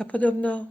A podobno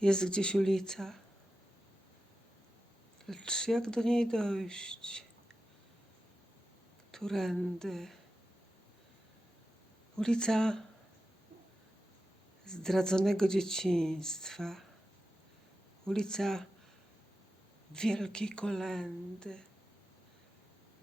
jest gdzieś ulica. Lecz jak do niej dojść? Którędy? Ulica zdradzonego dzieciństwa. Ulica wielkiej kolendy.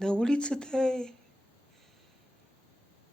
Na ulicy tej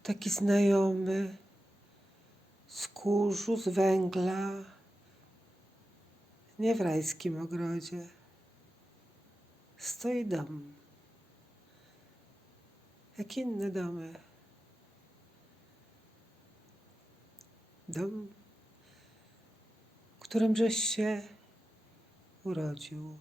taki znajomy z kurzu, z węgla, nie w rajskim ogrodzie. Stoi dom, jak inne domy. Dom, w którym żeś się urodził.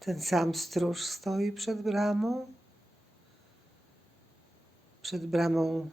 Ten sam stróż stoi przed bramą. Przed bramą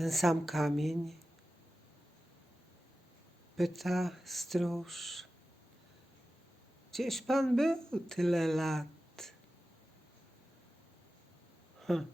ten sam kamień. Pyta stróż, gdzieś pan był tyle lat? Hm.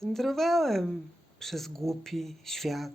Wędrowałem przez głupi świat.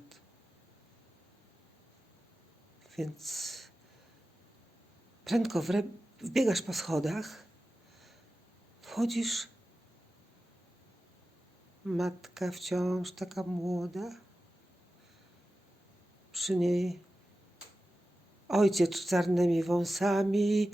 Więc prędko wbiegasz po schodach, wchodzisz. Matka wciąż taka młoda. Przy niej ojciec z czarnymi wąsami,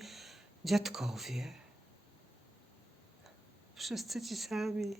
dziadkowie. Wszyscy ci sami.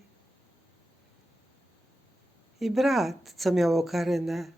I brat, co miał okarynę.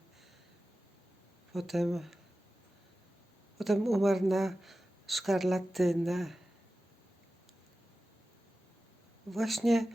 Potem, potem umarł na szkarlatynę. Właśnie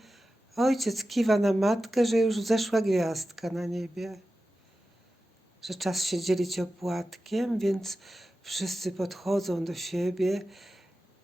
ojciec kiwa na matkę, że już wzeszła gwiazdka na niebie. Że czas się dzielić opłatkiem, więc wszyscy podchodzą do siebie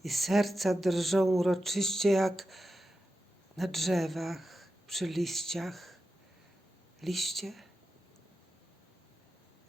i serca drżą uroczyście jak na drzewach, przy liściach. Liście?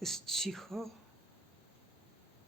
Jest cicho.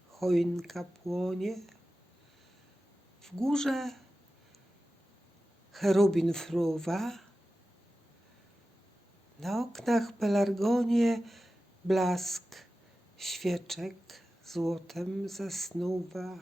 Choinka płonie. W górze cherubin fruwa. Na oknach pelargonie blask świeczek złotem zasnuwa.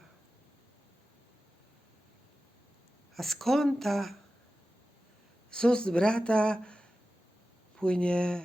A z kąta, z ust brata płynie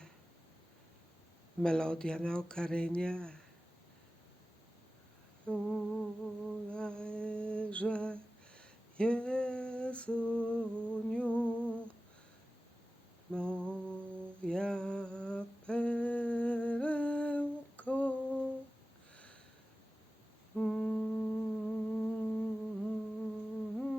melodia na okarynie. Jezuniu,